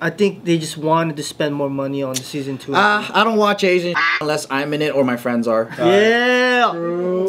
I think they just wanted to spend more money on the season two. Uh, I don't watch Asian unless I'm in it or my friends are. yeah.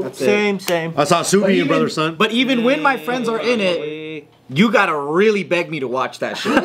That's it. Same, same. I saw Subi and Brothers Sun. But even when my friends are in it, you gotta really beg me to watch that shit.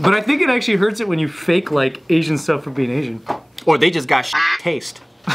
But I think it actually hurts it when you fake like Asian stuff for being Asian. or they just got taste.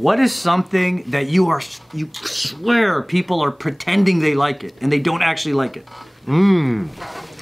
What is something that you are you swear people are pretending they like it and they don't actually like it? Mmm,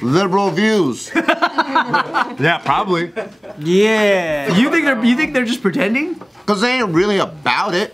liberal views. yeah, probably. Yeah. You think they're you think they're just pretending? Because they ain't really about it.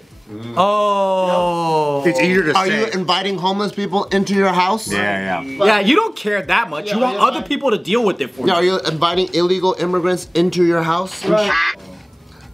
Oh. It's easier to say. Are say. you inviting homeless people into your house? yeah, yeah. Yeah, you don't care that much. you want other people to deal with it for you. Yeah, you. are you inviting illegal immigrants into your house? and shit?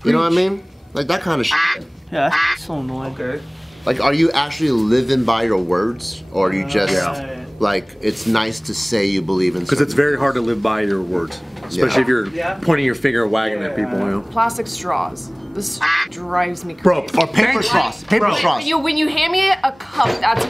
You know what I mean? Like that kind of shit. Yeah, that's so annoying. Okay. Like, are you actually living by your words, or are you uh, just Yeah. like it's nice to say you believe in? Because it's very hard to live by your words, especially Yeah. if you're pointing your finger, wagging at people. You know. Plastic straws. This drives me Bro, crazy. or paper straws. Paper straws. When you when you hand me a cup that's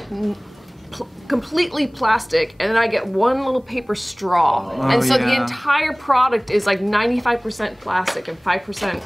pl- completely plastic, and then I get one little paper straw, oh, and so the entire product is like 95% plastic and 5%.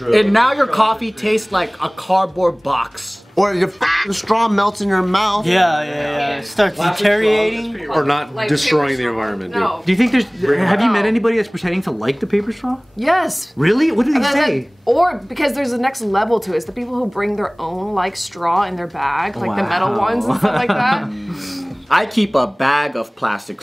And now your coffee tastes like a cardboard box. Or your f***ing straw melts in your mouth. Yeah, yeah, yeah. It starts deteriorating. Or not Like destroying the straw. environment, dude. No. Do you think there's have you met anybody that's pretending to like the paper straw? Yes. Really? What do they And then- say? Or because there's a next level to it. It's the people who bring their own like straw in their bag, like the metal ones and stuff like that. Mm. I keep a bag of plastic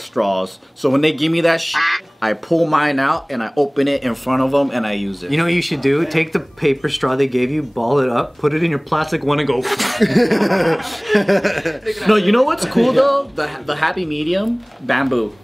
straws, so when they give me that shit, I pull mine out and I open it in front of them and I use it. You know what you should do? Take the paper straw they gave you, ball it up, put it in your plastic one, and go. no, you know what's cool though? The the happy medium, bamboo.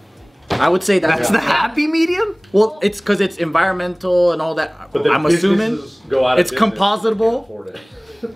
I would say that's, That's the happy medium. well, it's because it's environmental and all that. I'm assuming it's compositable.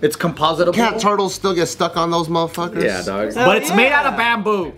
It's compositable. Cat turtles still get stuck on those motherfuckers. Yeah, dog. but it's made out of bamboo.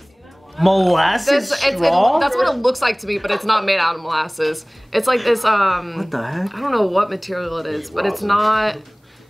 Molasses That's, it's, straw. it, that's what it looks like to me, but it's not made out of molasses. It's like this. Um, What the heck? I don't know what material it is, but it's not.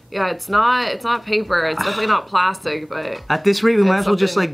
Yeah, it's not. It's not paper. It's definitely not plastic, but At this rate, we might as well just like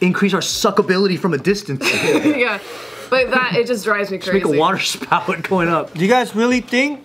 increase our suckability from a distance. yeah. But that it just drives me crazy. Make a water spout going up. Do you guys really think,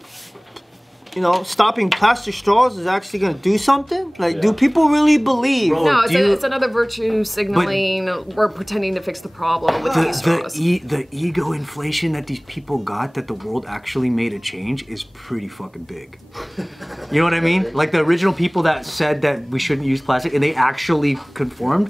you know, stopping plastic straws is actually gonna do something? Like, do people really believe? No, it's, you- a, it's another virtue signaling. We're pretending to fix the problem with these The, straws. the, e- the ego inflation that these people got that the world actually made a change is pretty fucking big. You know what I mean? Like the original people that said that we shouldn't use plastic and they actually conformed.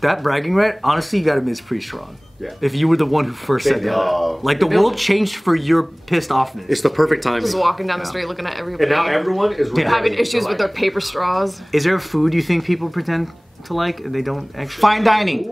That bragging right, honestly, you gotta admit, it's pretty strong. Yeah. If you were the one who first said that. Oh. Like the world changed for your pissed offness. It's the perfect time. just walking down the street looking at everybody. And now everyone is having issues with their paper straws. Is there a food you think people pretend to like and they don't actually? Fine dining.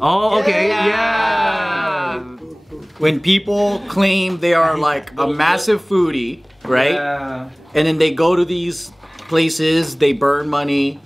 Oh, okay, yeah. When people claim they are like a massive foodie, right? Yeah. And then they go to these places, they burn money.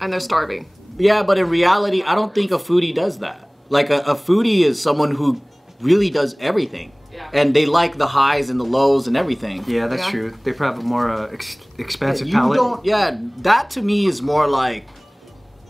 And they're starving. Yeah, but in reality, I don't think a foodie does that. Like a, a foodie is someone who really does everything. And they like the highs and the lows and everything. Yeah, that's Yeah. true. They probably have a more uh, ex- expansive You palate. don't yeah, that to me is more like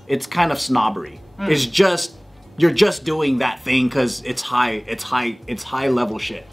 it's kind of snobbery. Hmm. It's just you're just doing that thing cuz it's high, it's high, it's high level shit.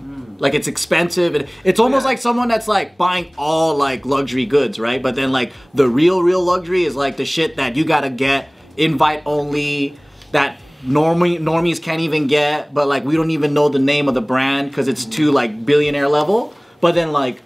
Hmm. Like it's expensive and it's almost like someone that's like buying all like luxury goods, right? But then like the real real luxury is like the shit that you got to get invite only that normie normies can't even get, but like we don't even know the name of the brand cuz it's too like billionaire level. But then like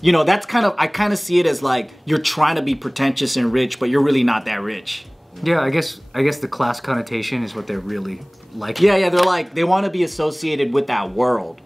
you know, that's kind of I kind of see it as like you're trying to be pretentious and rich, but you're really not that rich. Yeah, I guess I guess the class connotation is what they're really like. Yeah, yeah, they're like they want to be associated with that world.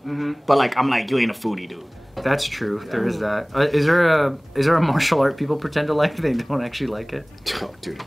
But like I'm like you ain't a foodie, dude. That's true. There is that. Uh, is there a is there a martial art people pretend to like they don't actually like it? Oh, dude.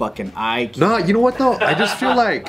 Fucking I. No, you know what though? I just feel like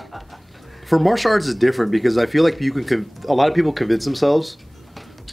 for martial arts is different because I feel like you can a lot of people convince themselves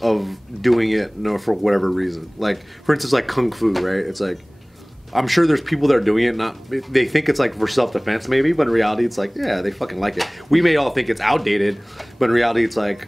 of doing it you know, for whatever reason. Like for instance, like kung fu, right? It's like I'm sure there's people that are doing it not they think it's like for self defense maybe, but in reality it's like yeah they fucking like it. We may all think it's outdated, but in reality it's like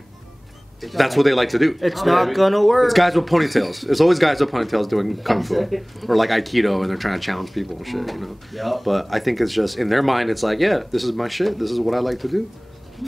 that's what they like to do. It's not gonna work. It's guys with ponytails. It's always guys with ponytails doing kung fu or like aikido, and they're trying to challenge people and shit. You know. Yep. But I think it's just in their mind. It's like, yeah, this is my shit. This is what I like to do.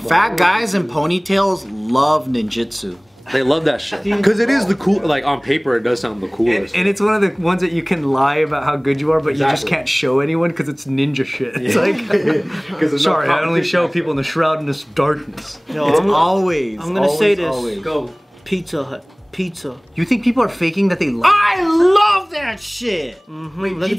Fat guys in ponytails love ninjutsu. They love that shit because it is the cool. Like on paper, it does sound the coolest. and it's one of the ones that you can lie about how good you are, but you just can't show anyone because it's ninja shit. It's like, sorry, I only show people in the shroud in this darkness. No, It's I'm, always. I'm gonna say this. always. Go. Pizza Hut. Pizza. You think people are faking that they lie? I love that shit. Mm-hmm. Wait, look at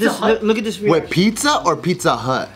this. Look, look at this. Wait, pizza or Pizza Hut?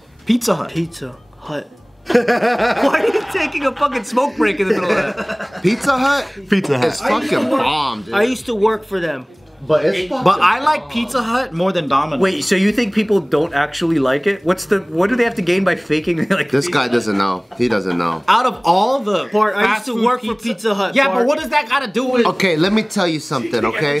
Pizza Hut. Pizza Hut. Why are you taking a fucking smoke break in the middle of that? Pizza Hut Pizza Hut. is fucking bomb, dude. I used to work for them. but it's But I like Pizza Hut more than Domino's. Wait, so you think people don't actually like it? What's the what do they have to gain by faking like this guy doesn't know. He doesn't know. out of all the Bart, I used to food work for Pizza Hut, Yeah, Bart. but what does that got to do with? Okay, let me tell you something, okay?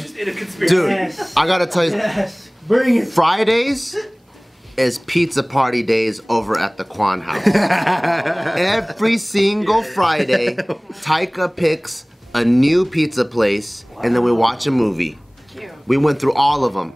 Dude, Yes. I gotta tell you, Yes. Bring it. Fridays is pizza party days over at the Kwan House. Every single Friday, Taika picks a new pizza place and then we watch a movie. We went through all of them.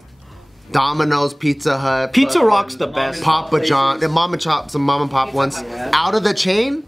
Domino's, Pizza Hut, Pizza Rock's the best. Papa John, and Mom and Chop, some mom and pop ones. Out of the chain,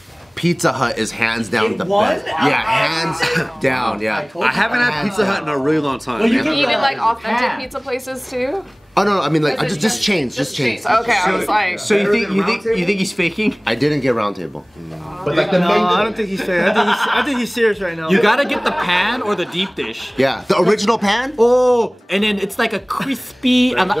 Pizza Hut is hands down the best. Yeah, hands down. Yeah. I haven't had Pizza Hut in a really long time. Well, You can eat it like authentic Yeah. pizza places too? Oh no, no, I mean like I just just chains, just chains. Okay, I was like, So you think you think you think he's faking? I didn't get round table. No, I don't think he's fair. I think he's, I think he's serious right now. You gotta get the pan or the deep dish. Yeah, the original pan. Oh, and then it's like a crispy on the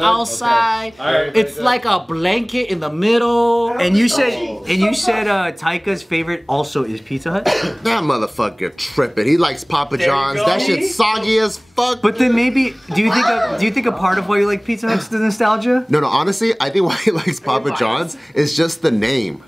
outside. It's like a blanket in the middle. And you said and you said uh, Taika's favorite also is Pizza Hut. That motherfucker tripping. He likes Papa John's. That shit's soggy as fuck. But then maybe do you think a, do you think a part of why you like Pizza Hut's the nostalgia? no, no, honestly, I think why he likes Papa John's is just the name.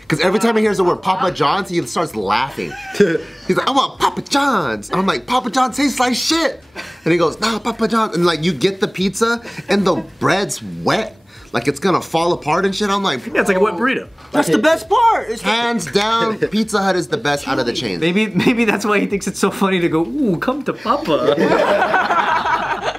Because every time he hears the word Papa John's, he starts laughing. He's like, I want Papa John's. And I'm like, Papa John's tastes like shit. And he goes, Nah, Papa John's. And like, you get the pizza and the bread's wet. Like it's gonna fall apart and shit. I'm like, Yeah, it's like a wet burrito. That's the best part. It's hands down, Pizza Hut is the best out of the chains. Maybe maybe that's why he thinks it's so funny to go. Ooh, come to Papa.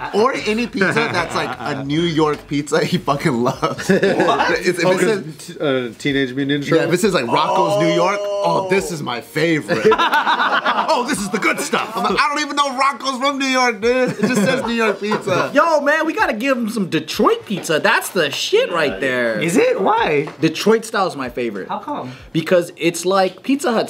Or any pizza that's like a New York pizza he fucking loves. It's- if Oh, it says- uh, Teenage Mutant Ninja Yeah, if it says like Rocco's New York, Oh, oh, this is my favorite. oh, this is the good stuff. I'm like, I don't even know Rocco's from New York, dude. It just says New York pizza. Yo, man, we gotta give him some Detroit pizza. That's the shit right there. Is it? Why? Detroit style is my favorite. How come? Because it's like Pizza Hut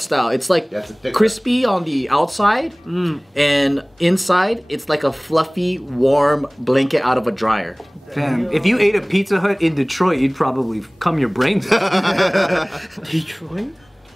style. It's like Yeah, it's a crispy on the outside, mm. and inside it's like a fluffy, warm blanket out of a dryer. Damn. If you ate a Pizza Hut in Detroit, you'd probably come your brains out. Detroit.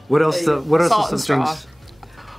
What else? Uh, what else? Salt are some things?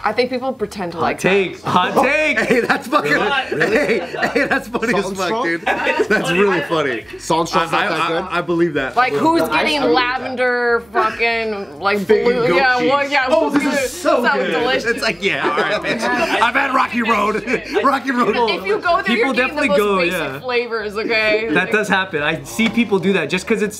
I think people pretend to Hot like take. Hot oh, take. Hey, that's fucking. Hey, hey, that's funny Salt as fuck, straw? dude. That's really funny. Salt and I, not that good. I, I, I believe that. that. Like who's getting lavender fucking like blue? Yeah, cheese. well, yeah. Oh, who's this gonna- is so sounds good. delicious. It's like, yeah, all right, bitch. I've had Rocky Road. Rocky Road. if you go there, People you're definitely the most go, basic yeah. flavors, okay? That does happen. I see people do that just because it's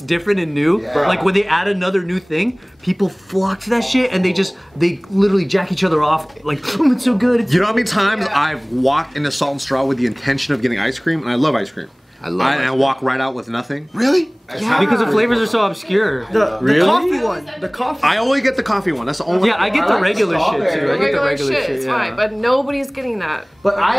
different and new. Like when they add another new thing, people flock to that shit and they just they literally jack each other off. Like, oh, it's so good. It's You know how many times I've walked into Salt and Straw with the intention of getting ice cream, and I love ice cream. I love And I walk right out with nothing. Really? Yeah. because the flavors are so obscure. The, the coffee one. The coffee. I only get the coffee one. That's the only. Yeah, I get the regular shit too. I get the regular, regular shit, shit. it's yeah. fine, but nobody's getting that. But I,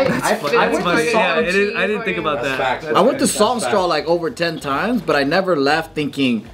I, That's funny. Yeah, it is, I didn't think about that. I went to Salt and Straw like over 10 times, but I never left thinking,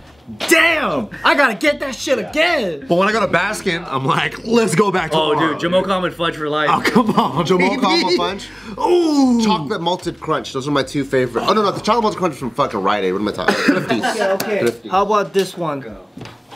damn, I gotta get that shit again. But when I go to Baskin, I'm like, let's go back to. Oh, dude, Jamoca Almond fudge for life. Oh, come on, Jamal baby. Fudge. Punch. Ooh. Chocolate Malted Crunch. Those are my two favorite. Oh, no, no. The Chocolate Malted Crunch is from fucking Rite Aid. What am I talking about? Thrifties. Okay. Thrifty. How about this one?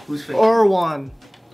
Who's favorite? Erewhon.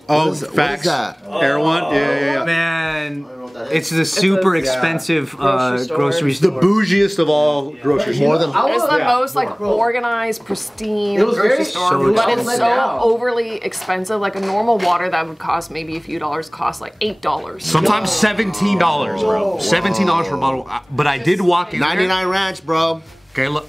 Oh, is- what is facts. that? Erewhon. Yeah, yeah, yeah. Man, it's the super expensive uh, grocery store. grocery The bougiest of all grocery stores. More than. It's the most like organized, pristine was grocery very store, so but it's expensive. so overly expensive. Like a normal water that would cost maybe a few dollars costs like eight dollars. Sometimes seventeen dollars, bro. Seventeen dollars for a bottle. Uh, But I did walk in. 99 Ranch, bro. Okay, look.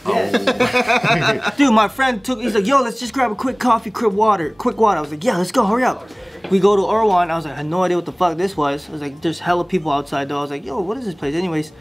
Oh. Dude, my friend took. He's like, "Yo, let's just grab a quick coffee, quick water, quick water." I was like, "Yeah, let's go, hurry up." We go to Erewhon. I was like, I had no idea what the fuck this was. I was like, there's hella people outside though. I was like, yo, what is this place? Anyways,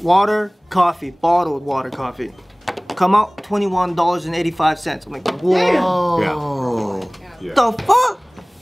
water, coffee, bottled water, coffee. Come out twenty-one dollars and eighty-five cents. I'm like, whoa, Yeah. the fuck?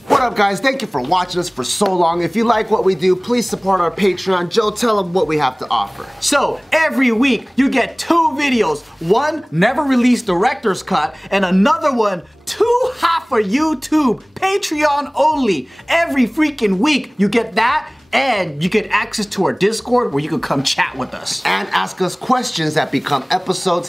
What up, guys? Thank you for watching us for so long. If you like what we do, please support our Patreon. Joe, tell them what we have to offer. So every week you get two videos. One never released director's cut, and another one too hot for YouTube, Patreon only. Every freaking week you get that, and you get access to our Discord where you can come chat with us. and ask us questions that become episodes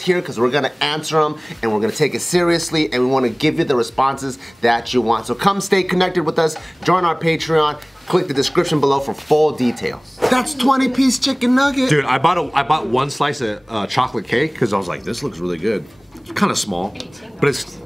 here because we're gonna answer them and we're gonna take it seriously and we wanna give you the responses that you want. So come stay connected with us, join our Patreon, click the description below for full details. That's 20 piece chicken nugget. Dude, I bought a I bought one slice of uh, chocolate cake because I was like, this looks really good. It's kind of small, but it's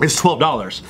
it's twelve dollars,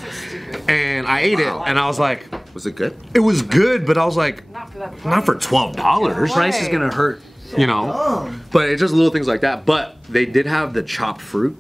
and I ate it, and I was like, Was it good? it was good, but I was like, Not for that not for twelve dollars, Price is gonna hurt. you know. But it's just little things like that. But they did have the chopped fruit,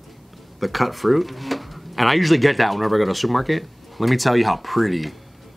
the cut fruit, and I usually get that whenever I go to a supermarket. Let me tell you how pretty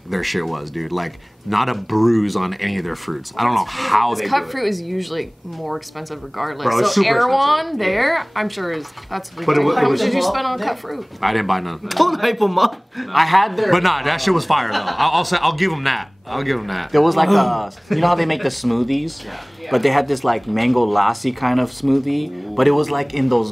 their shit was, dude. Like not a bruise on any of their fruits. I don't know how they Cut do fruit it. is usually more expensive regardless. Bro, it's so super Erewhon expensive. there, I'm sure is that's But it wa- how much was- did you spend on cut fruit? I didn't buy none. Don't hype them up. I had their. But nah, that shit was fire though. I'll, I'll say I'll give them that. I'll give them that. There was like a, you know how they make the smoothies? Yeah. But they had this like mango lassi kind of smoothie, but it was like in those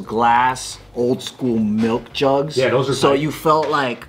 glass old school milk jugs. Yeah, those are So tight. you felt like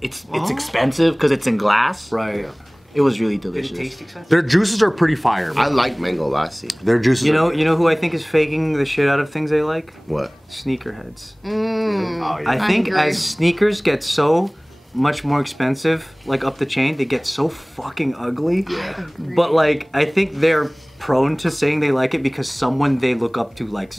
it's it's expensive because it's in glass. Right. It was really Did it delicious. taste expensive? Their juices are pretty fire. I Man. like mango lassi. Their juices. You are- know, you know who I think is faking the shit out of things they like? What? Sneakerheads. Mm. Oh, I think agree. as sneakers get so much more expensive, like up the chain, they get so fucking ugly. Yeah. But like, I think they're prone to saying they like it because someone they look up to likes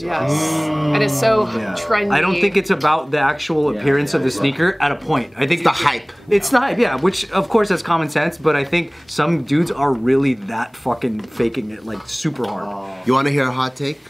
it. Yes. Mm. And it's so trendy. I don't think it's about the actual appearance of the sneaker at a point. I think the hype. It's the hype, yeah. Which of course that's common sense, but I think some dudes are really that fucking faking it like super hard. Oh. You wanna hear a hot take?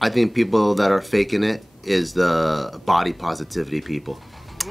I think people that are faking it is the body positivity people.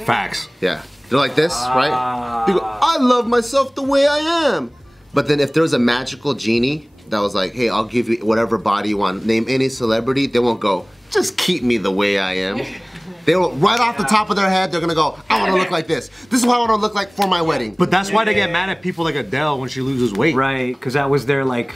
facts. Yeah. They're like this, ah. right? You go, I love myself the way I am. But then if there's a magical genie that was like, hey, I'll give you whatever body you want, name any celebrity, they won't go, just keep me the way I am. They will, right off the top of their head, they're gonna go, I wanna look like this. This is what I wanna look like for my wedding. But that's why they get mad at people like Adele when she loses weight. Right, because that was their like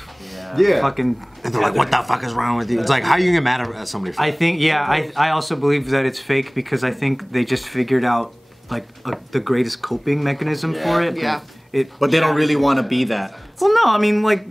Yeah. fucking. And they're like, what the fuck is wrong with you? It's like, how are you gonna get mad at- at somebody for I think yeah, I I also believe that it's fake because I think they just figured out like a, the greatest coping mechanism for it. Yeah. It. But they don't really want to be that. Well, no, I mean like,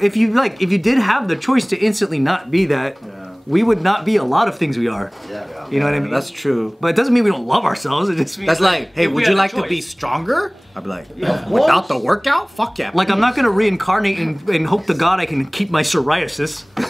if you like, if you did have the choice to instantly not be that, we would not be a lot of things we are. Yeah. yeah You know what I mean? That's true. But it doesn't mean we don't love ourselves. It just means That's like, hey, would you like to be stronger? I'd be like, without the workout? Fuck yeah. Like I'm not gonna reincarnate and, and hope to God I can keep my psoriasis.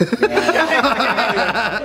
that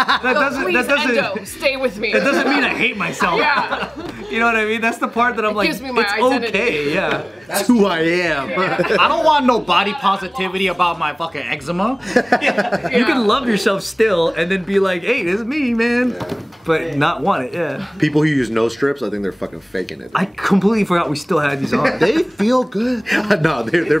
doesn't. Please, that doesn't. Endo, stay with me. That doesn't mean I hate myself. yeah. You know what I mean? That's the part that I'm like, gives me my it's identity. okay, yeah. That's who I am. I don't want no body positivity about my fucking eczema. You can love yourself still and then be like, hey, this is me, man. But not want it, yeah. people who use nose strips, I think they're fucking faking it. I completely forgot we still had these on. They feel good. no, they're, they're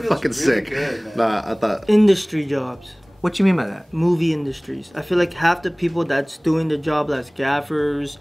fucking sick. Nah, I thought. Industry jobs. what you mean by that? movie industries. I feel like half the people that's doing the job, that's gaffers,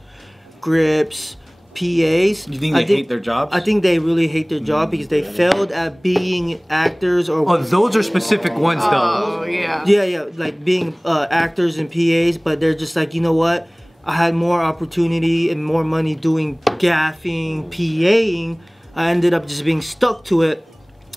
grips, PAs. You think I they hate their jobs? I think they really hate their job because they failed at being actors or. Oh, those are specific ones though. Oh yeah. yeah, yeah, like being uh, actors and PAs, but they're just like, you know what? I had more opportunity and more money doing gaffing, PAing. I ended up just being stuck to it,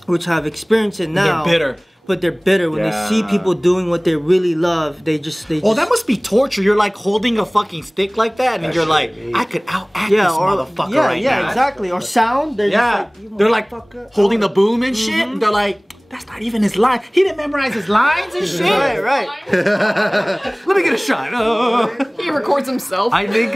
which I've experienced it now. They're bitter. But they're bitter when they see people doing what they really love. They just they. Oh, just, that must be torture. You're like holding a fucking stick like that, and you're like, I could out act yeah, this or motherfucker yeah, right yeah, now. exactly. Or sound. They're Yeah, just like, they're like holding the boom and shit. And they're like, that's not even his line. He didn't memorize his lines and shit. Right, right. Let me get a shot. Oh. He records himself. I think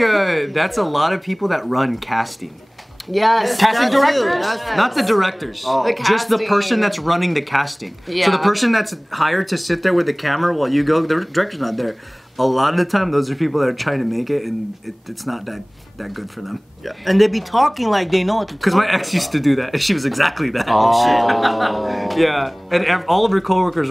uh, that's a lot of people that run casting. Yes. Casting directors? that's- Not the directors. The Just the person that's running the casting. Yeah. So the person that's hired to sit there with the camera while you go, the director's not there. a lot of the time those are people that are trying to make it and it, it's not that that good for them. Yeah. And they'd be talking like they know what to Because my ex used to do that, and she was exactly that. Oh. yeah, and ev- all of her coworkers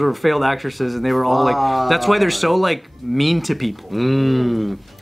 were failed actresses, and they were all like, "That's why they're so like mean to people."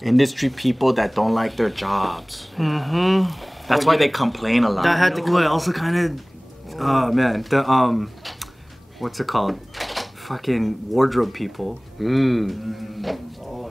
Industry people that don't like their jobs. Mm-hmm. That's why they complain a lot. That had to You know also kind of, oh man, the um, what's it called? Fucking wardrobe people.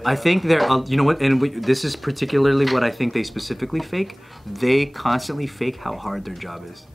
I think they're, uh, you know what, and we, this is particularly what I think they specifically fake. They constantly fake how hard their job is.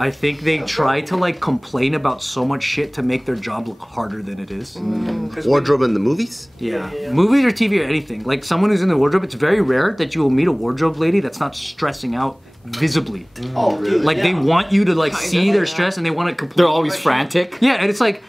I think they try to like complain about so much shit to make their job look harder than it is. Mm. Mm. Wardrobe in the movies? Yeah. Movies or TV or anything. Like someone who's in the wardrobe, it's very rare that you will meet a wardrobe lady that's not stressing out visibly. Oh, dude. Like they want you to like Kinda, see their yeah. stress and they want to complete. They're always frantic. Yeah, and it's like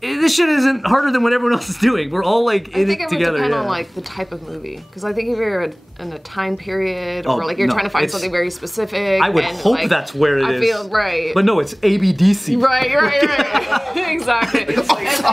this shit isn't harder than what everyone else is doing. We're all like in I in think it it would together. depend yeah. on like the type of movie, because I think if you're in a time period Oh, or like you're no, trying to find something very specific, I would and, hope like, that's where it I is. feel right. But no, it's ABDC. Right, right, right. exactly. And they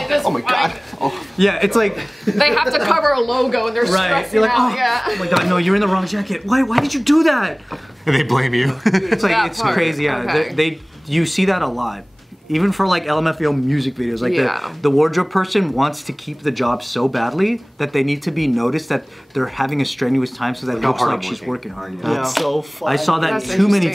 just Oh my god. find- oh. Yeah, it's like They have to cover a logo and they're right. stressing You're like, out. oh, yeah. oh my god, no, you're in the wrong jacket. Why? Why did you do that? And they blame you. It's like That it's part, crazy. Yeah, okay. they, they you see that a lot. Even for like LMFAO music videos, like Yeah. the, the wardrobe person wants to keep the job so badly that they need to be noticed that they're having a strenuous time so that it looks like I'm she's working. working hard. Yeah. Yeah. So fun. I saw that That's too many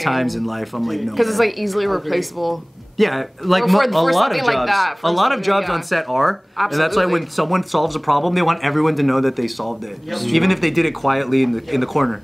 times in life. I'm like, no. Because it's like easily replaceable. yeah, like Or for- a for lot of something like jobs. that, for a lot of jobs yeah. on set are, and that's why when someone solves a problem, they want everyone to know that they solved it, even if they did it quietly in the in the corner.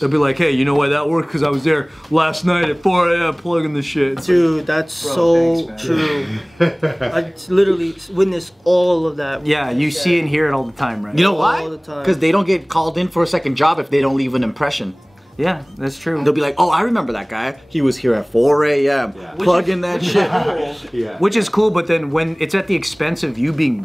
They'll be like, "Hey, you know why that worked? Because I was there last night at 4 a.m. plugging the shit." It's like, Dude, that's so thanks, true. I literally witnessed all of that. Yeah, you see and hear it all the time, right? You know All why? the time. Because they don't get called in for a second job if they don't leave an impression. Yeah, that's true. They'll be like, "Oh, I remember that guy. He was here at 4 a.m. plugging that shit." Which is cool, but then when it's at the expense of you being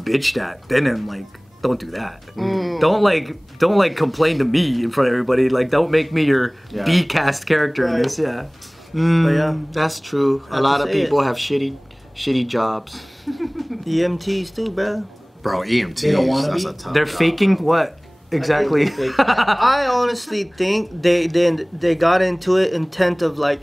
bitched at, then I'm like, don't do that. Mm. Don't like, don't like complain to me in front of everybody. Like, don't make me your Yeah. B cast character in this. Yeah. But yeah, That's true. A lot of say people have shitty, shitty jobs. EMTs too, bro. Bro, EMTs. wanna that's be? a tough They're job. faking what exactly? I honestly think they then they got into it intent of like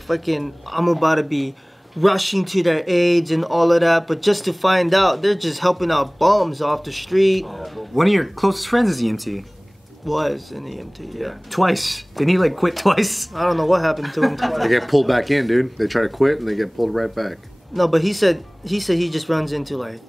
fucking I'm about to be rushing to their aids and all of that, but just to find out they're just helping out bums off the street. One of your closest friends is EMT. Was in EMT, yeah. Twice. Didn't he like quit twice? I don't know what happened to him. They get pulled back in, dude. They try to quit and they get pulled right back. no, but he said he said he just runs into like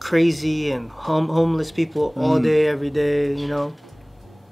crazy and hom- homeless people all mm. day, every day. You know,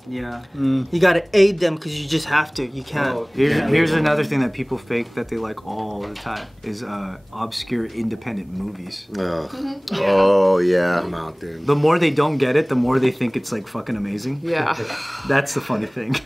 Yeah. you gotta aid them because you just have to. You can't. Here's, here's another thing that people fake that they like all the time is uh, obscure independent movies. Ugh, Oh, yeah. I'm out, dude. The more they don't get it, the more they think it's like fucking amazing. Yeah. That's the funny thing.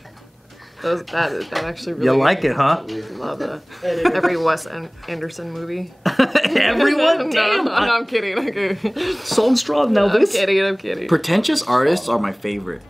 Those, that, that actually really You like it, huh? love that. Every Wes Anderson movie. Everyone, no, damn. no, I'm kidding. I'm kidding. So strong now. I'm This. kidding. I'm kidding. Pretentious artists are my favorite.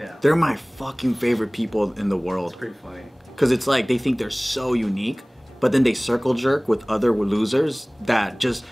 Yeah. They're my fucking favorite people in the world. Pretty funny. Because it's like they think they're so unique, but then they circle jerk with other losers that just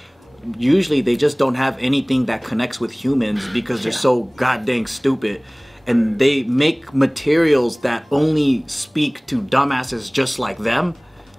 usually they just don't have anything that connects with humans because they're so goddamn stupid. And they make materials that only speak to dumbasses just like them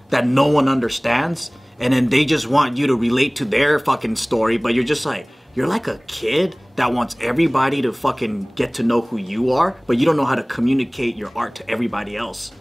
that no one understands. And then they just want you to relate to their fucking story, but you're just like, you're like a kid that wants everybody to fucking get to know who you are, but you don't know how to communicate your art to everybody else.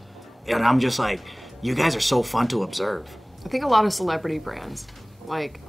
And I'm just like, you guys are so fun to observe. I think a lot of celebrity brands, like,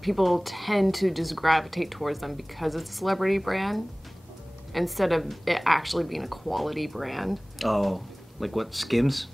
people tend to just gravitate towards them because it's a celebrity brand instead of it actually being a quality brand. Oh, like what? Skims.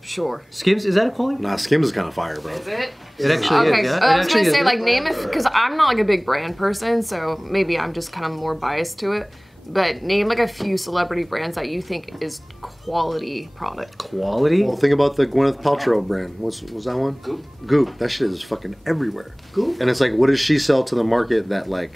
Sure. Skims is that a quality? Nah, Skims is kind of fire, bro. Is it? It actually Okay, is. Yeah. so I was gonna say is. like name it because I'm not like a big brand person, so maybe I'm just kind of more biased to it. But name like a few celebrity brands that you think is quality product. quality. Well, think about the Gwyneth Paltrow brand. What's was that one? Goop. Goop. That shit is fucking everywhere. Goop. And it's like, what does she sell to the market that like,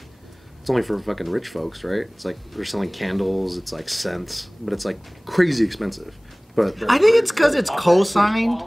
it's only for fucking rich folks, right? It's like they're selling candles. It's like scents, but it's like crazy expensive. But I think it's because it's co-signed,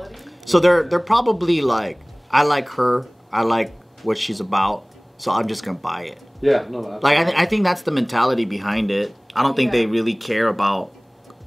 so they're they're probably like, I like her, I like what she's about, so I'm just gonna buy it. Yeah, no. Like I, th- I think that's the mentality behind it. I don't think they really care about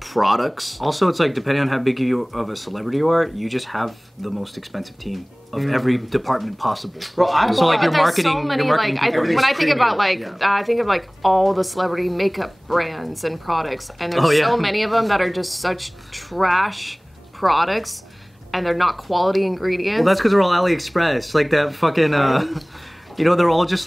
products. Also, it's like depending on how big you of a celebrity you are, you just have the most expensive team of every department possible. Well, I'm so like your marketing, so many your marketing like I, when I think about like Yeah. I think of like all the celebrity makeup brands and products, and there's Oh, yeah. so many of them that are just such trash products, and they're not quality ingredients. well, that's because they're all AliExpress, like that fucking. uh You know, they're all just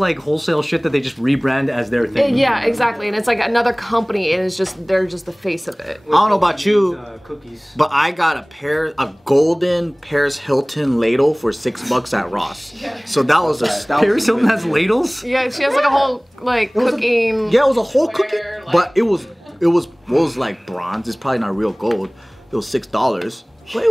like wholesale shit that they just rebrand as their thing. yeah, exactly, and it's like another company, and it's just they're just the face of it. I don't know about you, Uh, cookies. but I got a pair, a golden Paris Hilton ladle for six bucks at Ross. So that was a that Paris Hilton has ladles. Yeah, she has like a whole like cooking. Yeah, it was a whole cookie, Square, like- but it was it was what was like bronze. It's probably not real gold. It was six dollars. But it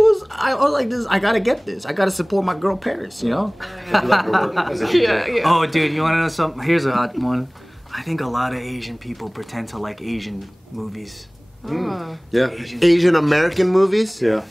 was I, I was like this. I gotta get this. I gotta support my girl Paris. You know. Yeah, yeah. Oh, dude, you want to know something? Here's a hot one. I think a lot of Asian people pretend to like Asian movies. Hmm. Yeah. Asian American movies. Yeah.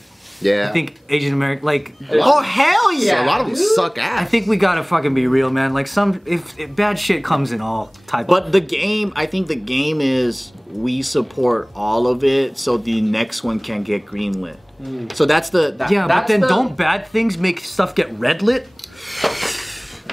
Yeah. I think Asian American, like, Oh hell yeah! a lot of oh, them suck ass. I think we gotta fucking be real, man. Like, some if, if bad shit comes in all type. But the game, I think the game is we support all of it, so the next one can get greenlit. Mm. So that's the that- yeah, but then the- don't bad things make stuff get red lit?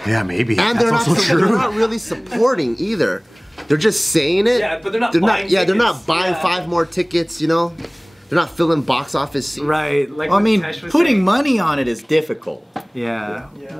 Yeah, maybe. and they're not, they're not really supporting either. They're just saying it. Yeah, but they're not They're buying not. Yeah, they're not buying Yeah. five more tickets. You know, they're not filling box office seats. Right. Like, I mean, putting saying. money on it is difficult. Yeah. Yeah.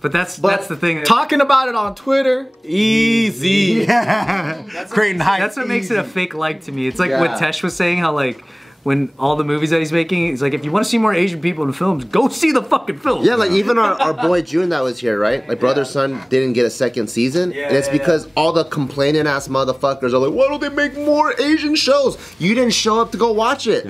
But that's But that's the thing. Talking about it on Twitter, easy. Creating hype. That's what makes it a fake like to me. It's like what Tesh was saying, how like when all the movies that he's making, he's like, if you want to see more Asian people in films, go see the fucking film. Yeah, like even our, our boy June that was here, right? Like Brothers Sun didn't get a second season, Yeah, and it's yeah, because all the complaining ass motherfuckers are like, why don't they make more Asian shows? You didn't show up to go watch it.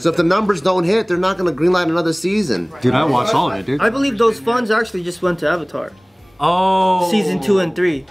So if the numbers don't hit, they're not gonna greenlight another season. Dude, I watched all of it, dude. I believe those funds actually just went to Avatar Oh. season two and three.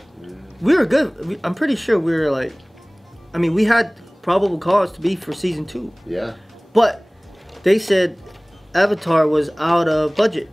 We were good. We, I'm pretty sure we were like, I mean, we had probable cause to be for season two, Yeah. but they said Avatar was out of budget.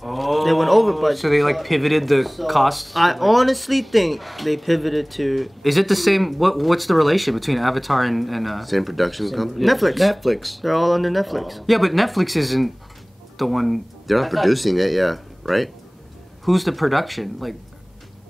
Oh. They went over budget. So they like pivoted the costs. I honestly think they pivoted to Is it the same? What What's the relation between Avatar and and? Uh, Same production company. Netflix. Netflix. They're all under Netflix. yeah, but Netflix isn't the one. They're not producing it, yeah, right? Who's the production? Like,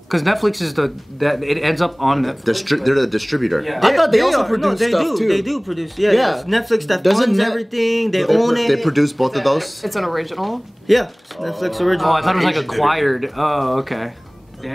because Netflix is the that it ends up on Netflix. Distri- they're the distributor. I thought they, also are- produce no, they stuff do. too. They do produce. Yeah, Yeah. it's Netflix that Doesn't funds Net- everything. They They, own it. they produce both of those. It's an original. yeah, it's Netflix original. Oh, I thought it was like acquired. Oh, okay.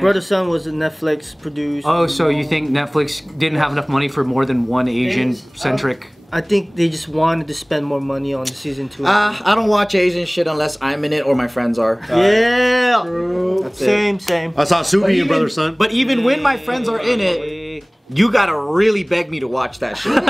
Brothers Sun was a Netflix produced. Oh, so you think Netflix didn't have enough money for more than one Asian centric? I think they just wanted to spend more money on the season two. Uh, I don't watch Asian shit unless I'm in it or my friends are. yeah, it. same, same. I saw Subi and Brothers Sun. But even when my friends are in it, you gotta really beg me to watch that shit.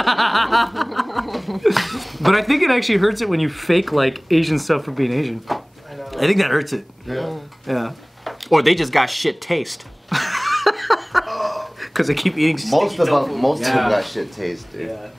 But I think it actually hurts it when you fake like Asian stuff for being Asian. I know. I think that hurts it. Yeah. Yeah. or they just got shit taste. Because they keep eating. Most of them, tofu. most of them got shit taste, dude. Yeah.